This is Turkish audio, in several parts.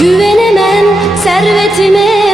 Güvenemem servetime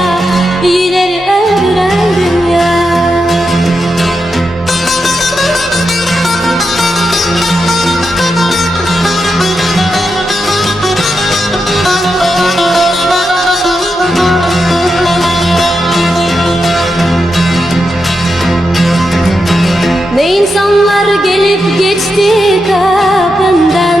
Ne insanlar gelip geçti kapından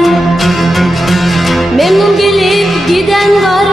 Memnun gelip giden var